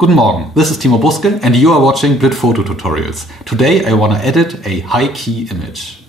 Guten Morgen, this is Timo Buske and you are watching Blit Photo Tutorials. Today I want to edit a high key image.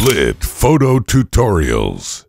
Blit Photo Tutorials.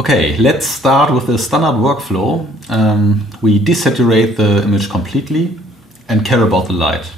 Okay, let's start with the standard workflow. Um, we desaturate the image completely and care about the light.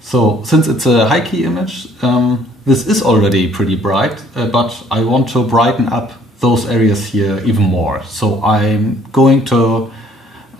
So since it's a high key image, um, this is already pretty bright, uh, but I want to brighten up those areas here even more. So I'm going to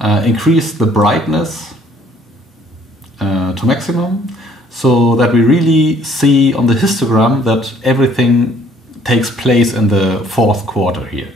uh, increase the brightness uh, to maximum so that we really see on the histogram that everything takes place in the fourth quarter here.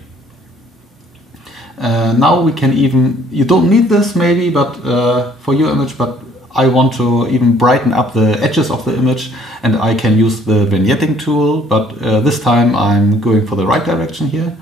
Uh, now we can even, you don't need this maybe, but uh, for your image, but I want to even brighten up the edges of the image and I can use the vignetting tool, but uh, this time I'm going for the right direction here.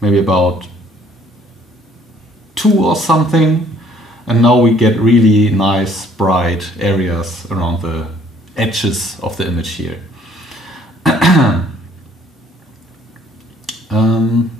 Maybe about two or something. And now we get really nice bright areas around the edges of the image here. um,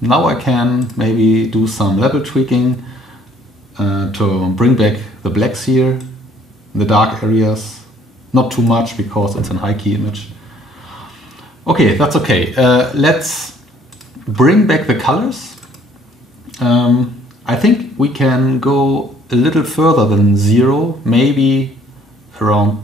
now I can maybe do some level tweaking uh, to bring back the blacks here, the dark areas. Not too much because it's a high key image. Okay, that's okay. Uh, let's bring back the colors. Um, I think we can go a little further than zero, maybe around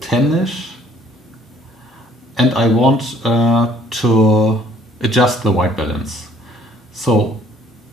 10ish. And I want uh, to adjust the white balance. So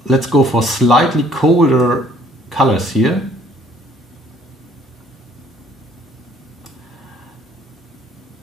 let's go for slightly colder colors here.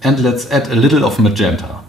And let's add a little of magenta.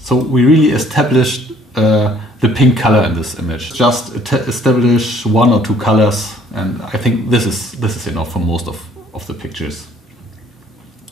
So we really established uh, the pink color in this image. Just establish one or two colors and I think this is, this is enough for most of, of the pictures.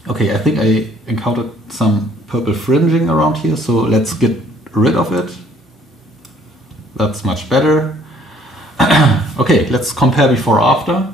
Okay, I think I encountered some purple fringing around here, so let's get rid of it. That's much better. okay, let's compare before after.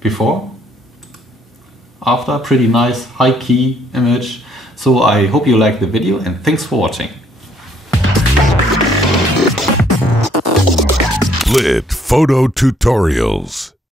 Before. After, pretty nice high key image. So I hope you liked the video and thanks for watching. Blit Photo Tutorials